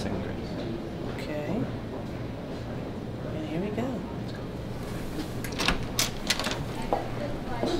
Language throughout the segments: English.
second grade. Okay. And here we go.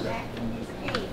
Back in this page.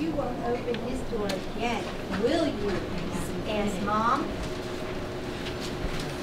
You won't open this door again, will you? Ask mom.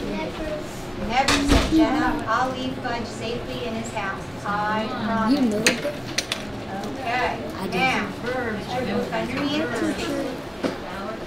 Never. Never, said Jenna. I'll leave Fudge safely in his house. I promise. You moved it? Okay, now, look underneath the sheet.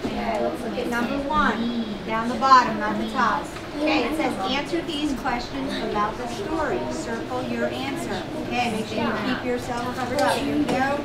Okay, look at number one, down the bottom, not the top. Okay, it says, answer these questions about the story. Circle your answer. Okay, make sure you keep yourself covered up. Here we go.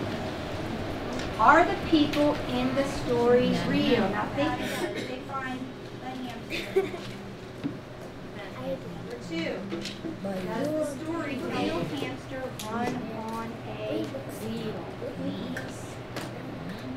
Are the people in the stories real? Now think about it. They find the. Number two, does the story real hamster run on a wheel?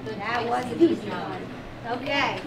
That was an easy one. Okay,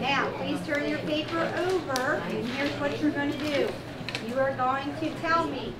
now please turn your paper over and here's what you're going to do. You are going to tell me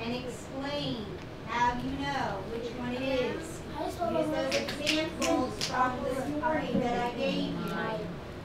and explain how you know which one it is. Use those examples from the story that I gave you.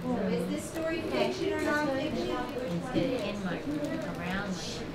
So is this story fiction or nonfiction? Which one it is?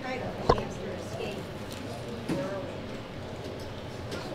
Okay, the hamster escaped.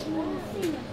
Oh, there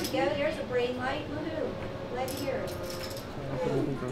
we go. There's a brain light. Woohoo. Let's hear it. Hmm?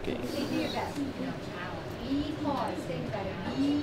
Okay. Think do your best. Be pause. Think about it. Be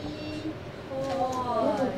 pause.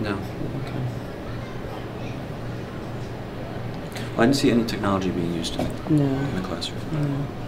No. Well, I didn't see any technology being used in, No. in the classroom. no.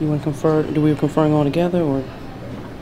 You want to confer, do we conferring all together or?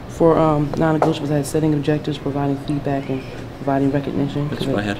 For um, non-negotiables, I had setting objectives, providing feedback, and providing recognition. That's what I had.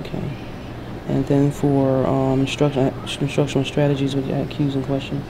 Okay. And then for um, instruction, instructional strategies, add cues and questions?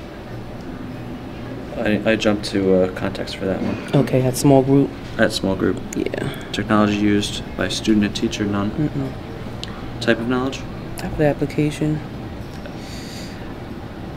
I, I jumped to uh, context for that one. Okay, at small group. At small group. Yeah. Technology used by student and teacher, none. Mm-mm. Type of knowledge? After the application,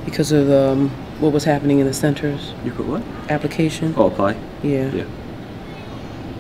because of um, what was happening in the centers, You put what? application. Oh, apply? Yeah. Yeah.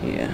Yeah.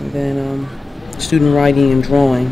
And then um, student writing and drawing.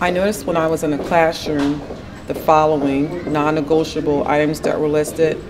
I noticed when I was in the classroom, the following non-negotiable items that were listed.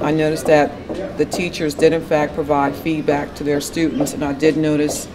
I noticed that the teachers did in fact provide feedback to their students, and I did notice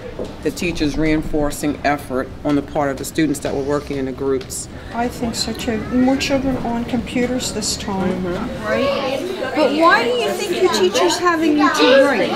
the teachers reinforcing effort on the part of the students that were working in the groups. I think so too. More children on computers this time. Right? But why do you think your teacher's having you to write?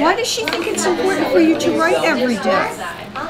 Why does she think it's important for you to write every day?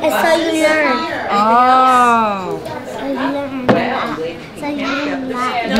It's so you learn. Oh. So you learn a lot. So you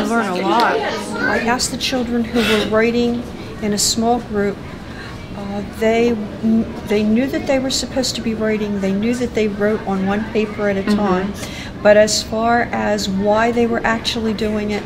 learn a lot. You learn a lot. I asked the children who were writing in a small group. Uh, they they knew that they were supposed to be writing. They knew that they wrote on one paper at a time. But as far as why they were actually doing it,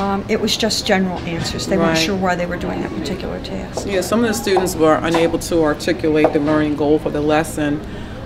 um, it was just general answers. They weren't sure why they were doing that particular task. Yeah, some of the students were unable to articulate the learning goal for the lesson.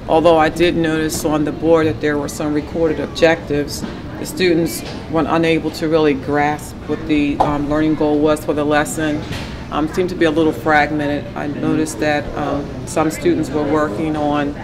Although I did notice on the board that there were some recorded objectives, the students were unable to really grasp what the um, learning goal was for the lesson. Um, seemed to be a little fragmented. I noticed that um, some students were working on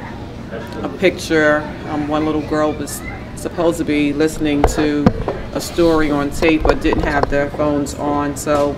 a picture. Um, one little girl was supposed to be listening to a story on tape but didn't have their phones on. So,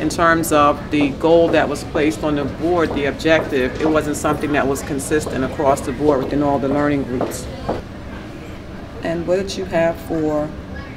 in terms of the goal that was placed on the board, the objective, it wasn't something that was consistent across the board within all the learning groups. And what did you have for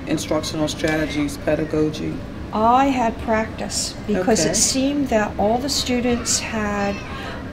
instructional strategies, pedagogy? I had practice because Okay. it seemed that all the students had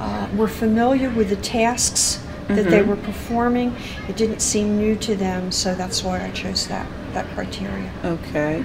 uh, were familiar with the tasks that they Mm-hmm. were performing. It didn't seem new to them, so that's why I chose that that criteria. Okay.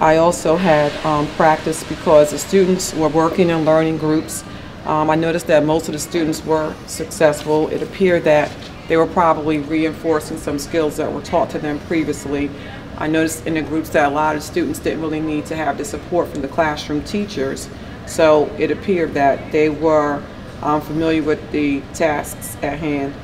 I also had um, practice because the students were working in learning groups. Um, I noticed that most of the students were successful. It appeared that they were probably reinforcing some skills that were taught to them previously. I noticed in the groups that a lot of students didn't really need to have the support from the classroom teachers. So it appeared that they were um, familiar with the tasks at hand.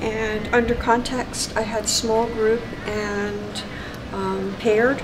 And under context, I had small group and um, paired.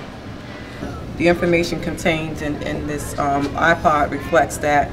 the information contained in, in this um, iPod reflects that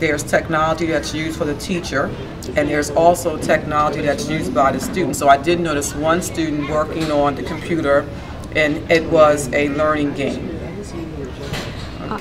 there's technology that's used for the teacher, and there's also technology that's used by the student. So I did notice one student working on the computer, and it was a learning game.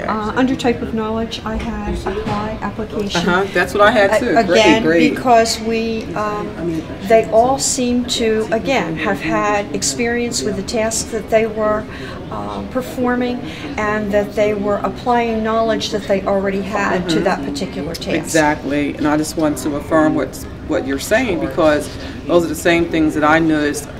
Okay. Uh, under type of knowledge, I had apply application. Uh-huh, that's what I had too. Great, Again, great. because we, um, they all seem to, again, have had experience with the tasks that they were uh, performing and that they were applying knowledge that they already had to that particular task. Exactly, and I just want to affirm what what you're saying because those are the same things that I noticed.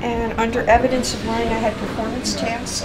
And under evidence of learning, I had performance tasks.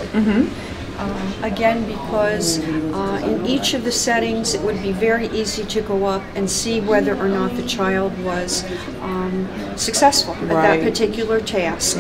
Um, again, because uh, in each of the settings, it would be very easy to go up and see whether or not the child was um, successful at Right. that particular task.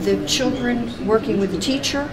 The children working with the teacher.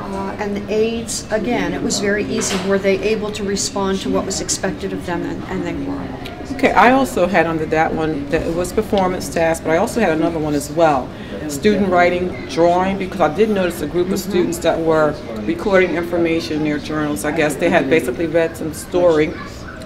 Uh, and the aides, again, it was very easy. Were they able to respond to what was expected of them? And, and they were. Okay, I also had under that one that it was performance task, but I also had another one as well. Student writing, drawing, because I did notice a group of students that were recording information in their journals. I guess they had basically read some story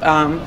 um,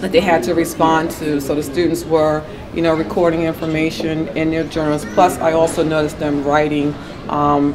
that they had to respond to. So the students were, you know, recording information in their journals. Plus, I also noticed them writing. Um,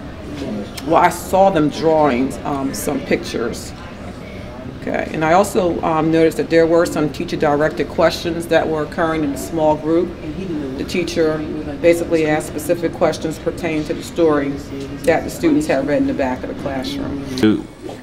well, I saw them drawing um, some pictures. Okay, and I also um, noticed that there were some teacher-directed questions that were occurring in a small group. The teacher basically asked specific questions pertaining to the story that the students had read in the back of the classroom.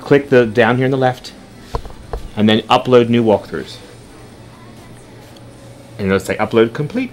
click the down here on the left and then upload new walkthroughs. And it'll say upload complete.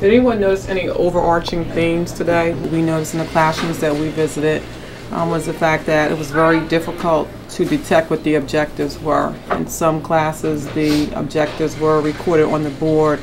Did anyone notice any overarching themes today? We noticed in the classrooms that we visited um, was the fact that it was very difficult to detect what the objectives were. In some classes, the objectives were recorded on the board.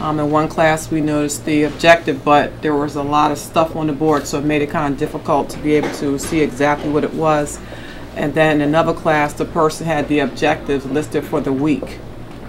Um, in one class, we noticed the objective, but there was a lot of stuff on the board, so it made it kind of difficult to be able to see exactly what it was. And then in another class, the person had the objectives listed for the week.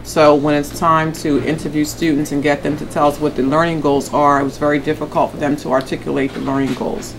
So when it's time to interview students and get them to tell us what the learning goals are, it was very difficult for them to articulate the learning goals.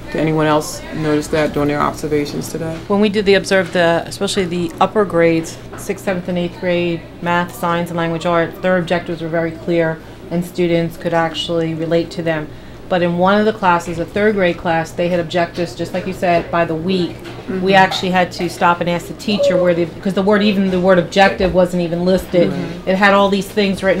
Did anyone else notice that during their observations today? When we did the observe the, especially the upper grades, sixth, seventh, and eighth grade, math, science, and language art, their objectives were very clear, and students could actually relate to them. But in one of the classes, a third grade class, they had objectives, just like you said, by the week. We mm-hmm. actually had to stop and ask the teacher where the, because the word, even the word objective wasn't even listed. It had all these things written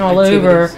all over,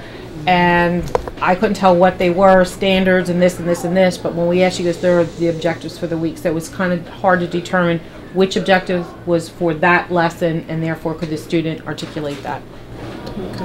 and I couldn't tell what they were, standards and this and this and this, but when we asked you guys, there are the objectives for the week, so it was kind of hard to determine which objective was for that lesson, and therefore could the student articulate that. Okay.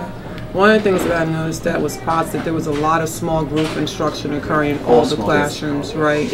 One of the things that I noticed that was positive, there was a lot of small group instruction occurring in all the classrooms, right?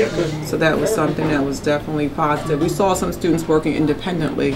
So that was something that was definitely positive. We saw some students working independently.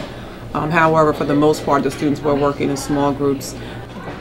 Um, however, for the most part, the students were working in small groups.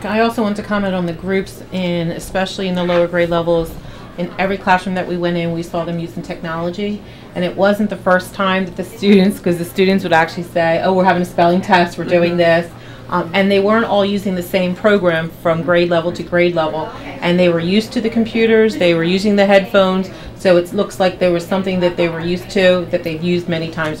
I also want to comment on the groups in, especially in the lower grade levels. In every classroom that we went in, we saw them using technology. And it wasn't the first time that the students, because the students would actually say, oh, we're having a spelling test, we're doing this. Um, and they weren't all using the same program from grade level to grade level. And they were used to the computers, they were using the headphones, so it looks like there was something that they were used to that they've used many times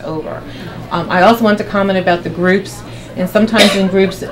over. Um, I also want to comment about the groups. And sometimes in groups,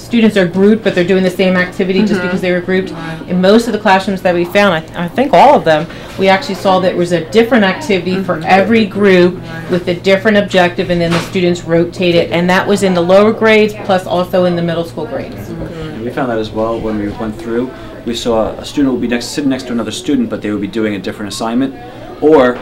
students are grouped, but they're doing the same activity just mm-hmm. because they were grouped. In most of the classrooms that we found, I, th- I think all of them, we actually saw that there was a different activity for mm-hmm. every group with a different objective, and then the students rotated. And that was in the lower grades, plus also in the middle school grades. Mm-hmm. And we found that as well when we went through. We saw a student would be next, sitting next to another student, but they would be doing a different assignment, or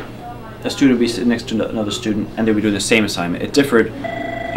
a student would be sitting next to another student and they would be doing the same assignment. It differed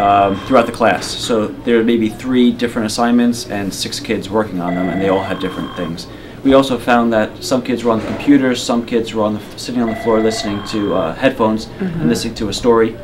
um, throughout the class. So there may be three different assignments and six kids working on them, and they all had different things. We also found that some kids were on the computers, some kids were on the, sitting on the floor listening to uh, headphones and listening to a story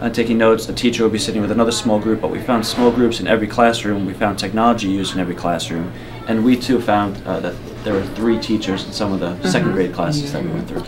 and taking notes. A teacher would be sitting with another small group, but we found small groups in every classroom. We found technology used in every classroom. And we too found uh, that there were three teachers in some of the second grade classes that we went through.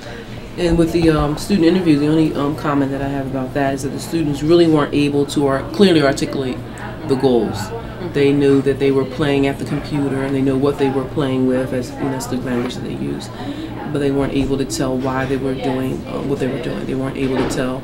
And with the um, student interviews, the only um, comment that I have about that is that the students really weren't able to ar- clearly articulate the goals. They knew that they were playing at the computer and they know what they were playing with, as you know, the language that they use. But they weren't able to tell why they were doing uh, what they were doing. They weren't able to tell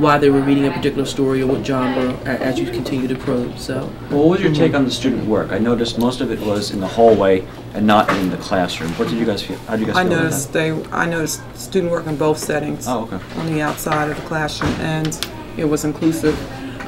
why they were reading a particular story or what genre a- as you continue to probe. So Well, what was your take on the student work? I noticed most of it was in the hallway and not in the classroom. What did you guys feel? How did you guys I feel about noticed that? they, I noticed student work in both settings. Oh, okay. On the outside of the classroom, and it was inclusive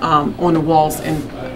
um, on the walls in,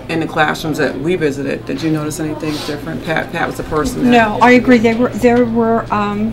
in the classrooms that we visited. Did you notice anything different? Pat, Pat was the person that. No, I agree. There were there were um,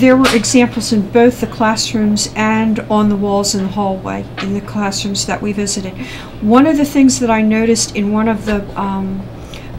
there were examples in both the classrooms and on the walls in the hallway in the classrooms that we visited. One of the things that I noticed in one of the um,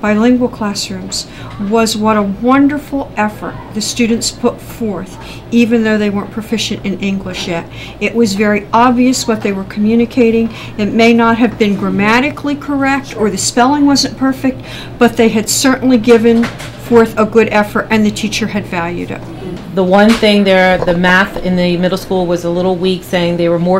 bilingual classrooms was what a wonderful effort the students put forth, even though they weren't proficient in English yet. It was very obvious what they were communicating. It may not have been grammatically correct or the spelling wasn't perfect, but they had certainly given forth a good effort and the teacher had valued it. The one thing there, the math in the middle school was a little weak, saying they were more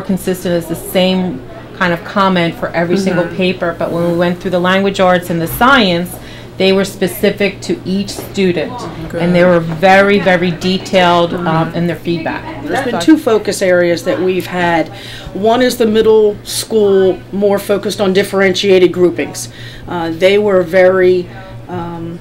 consistent as the same kind of comment for every single paper. But when we went through the language arts and the science, they were specific to each student. And they were very, very detailed um, in their feedback. There's been two focus areas that we've had. One is the middle school, more focused on differentiated groupings. Uh, they were very um,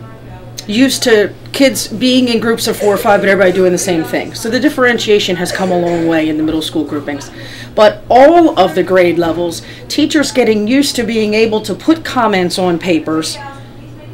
used to kids being in groups of four or five, but everybody doing the same thing. So the differentiation has come a long way in the middle school groupings. But all of the grade levels, teachers getting used to being able to put comments on papers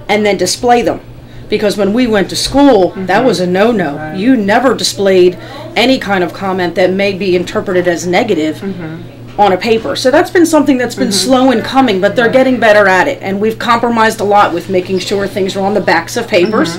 and then display them. Because when we went to school, that was a mm-hmm. no no. You never displayed any kind of comment that may be interpreted as negative mm-hmm. on a paper. So that's been something that's been mm-hmm. slow in coming, but they're getting better at it. And we've compromised a lot with making sure things are on the backs of papers.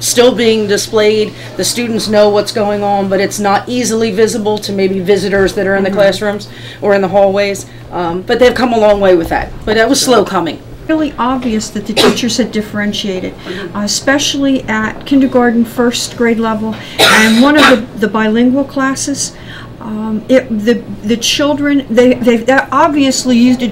Still being displayed, the students know what's going on, but it's not easily visible to maybe visitors that are in the classrooms or in the hallways. Um, but they've come a long way with that. But that was slow coming. really obvious that the teachers had differentiated, uh, especially at kindergarten, first grade level, and one of the, the bilingual classes. Um, it, the, the children, they, they they obviously used,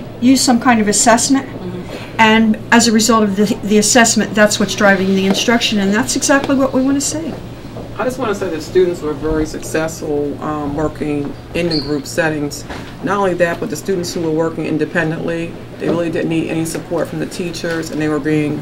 used some kind of assessment, and as a result of the, the assessment, that's what's driving the instruction, and that's exactly what we want to see. I just want to say that students were very successful um, working in the group settings. Not only that, but the students who were working independently, they really didn't need any support from the teachers, and they were being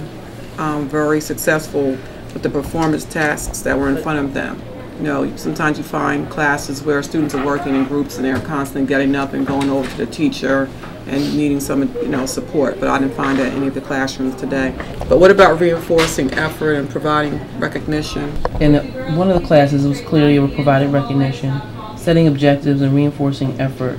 um, very successful with the performance tasks that were in front of them. You know, sometimes you find classes where students are working in groups and they're constantly getting up and going over to the teacher and needing some, you know, support, but I didn't find that in any of the classrooms today. But what about reinforcing effort and providing recognition? And uh, one of the classes it was clearly we providing recognition, setting objectives and reinforcing effort.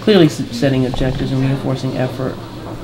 Clearly setting objectives and reinforcing effort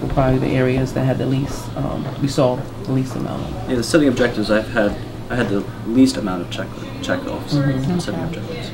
were probably the areas that had the least, um, we saw the least amount of. Yeah, the setting objectives I've had, I had the least amount of check check offs Mm-hmm. in setting objectives.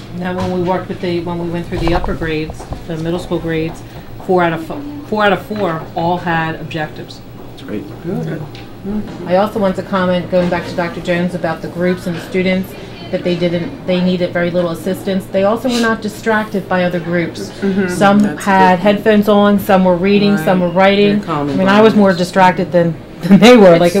Now, when we worked with the, when we went through the upper grades, the middle school grades, four out of, fo- four out of four all had objectives. That's great. Good. Mm-hmm. I also want to comment, going back to Dr. Jones, about the groups and the students, that they didn't, they needed very little assistance. They also were not distracted by other groups. Mm-hmm. Some That's had headphones on, some were reading, some were writing. I mean, I was more distracted than, than they were, like it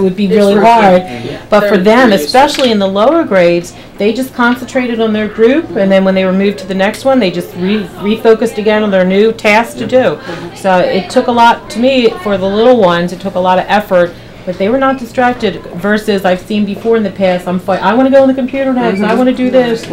would be really hard. But for them, especially in the lower grades, they just concentrated on their group, and then when they were moved to the next one, they just re- refocused again on their new task to do. So it took a lot, to me, for the little ones, it took a lot of effort, but they were not distracted versus I've seen before in the past, I'm fi- I want to go on the computer next, I want to do this.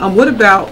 Um, what about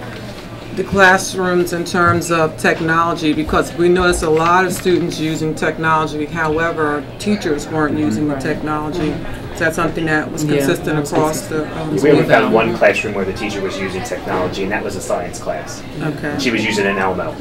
the classrooms in terms of technology? Because we noticed a lot of students using technology, however, teachers weren't using the technology. Is that something that was Yeah, consistent I was across the? um, We only found one classroom where the teacher was using technology, and that was a science class. Okay, She was using an Elmo.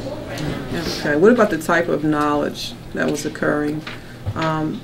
okay. What about the type of knowledge that was occurring? Um,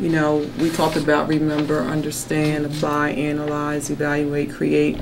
You know, we talked about remember, understand, apply, analyze, evaluate, create.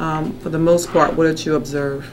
Um, For the most part, what did you observe?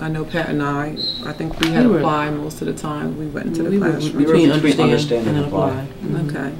I know Pat and I, I think we had We were- apply most of the time we went into the We were classroom. We were between between understand understand and and apply. apply.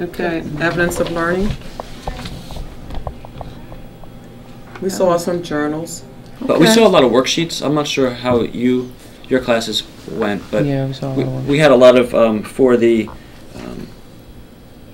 Okay. Okay, evidence of learning? We saw some journals. But we saw a lot of worksheets. I'm not sure how you, your classes went, but Yeah, we saw a we, of we had a lot of um, for the um,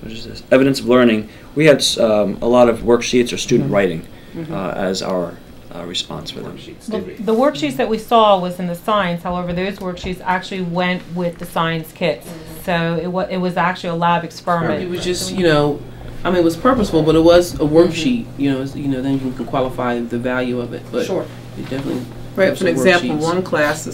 what is this? Evidence of learning, we had um, a lot of worksheets or student writing uh, as our uh, response for them. The the worksheets that we saw was in the science, however, those worksheets actually went with the science kits. So it wa, it was actually a lab experiment. It was just, you know, I mean, it was purposeful, but it was a worksheet, you know, you know, then you can qualify the value of it, but Sure. it definitely. Right, was for an example, worksheets. one class, the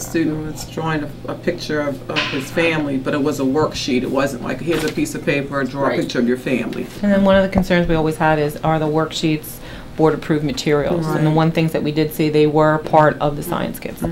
student was drawing a, a picture of, of his family, but it was a worksheet. It wasn't like, here's a piece of paper, draw a Right. picture of your family. And then one of the concerns we always had is, are the worksheets board-approved materials? And the Right. one things that we did see, they were part of the science kits.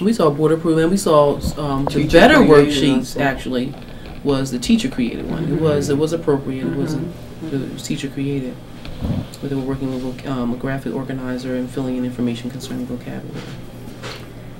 We saw board approved, and we saw um, the Teacher better created worksheets also. actually was the teacher created one. It was it was appropriate. It wasn't it was teacher created. Where they were working with voc- um, a graphic organizer and filling in information concerning vocabulary.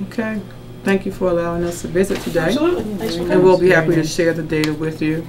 Okay, thank you for allowing us to visit today. Absolutely. Thanks for And we'll be happy to share the data with you.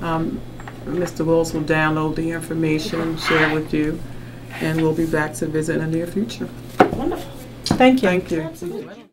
Um, Mr. Wills will download the information, share with you, and we'll be back to visit in the near future. Wonderful. Thank you. Thank you.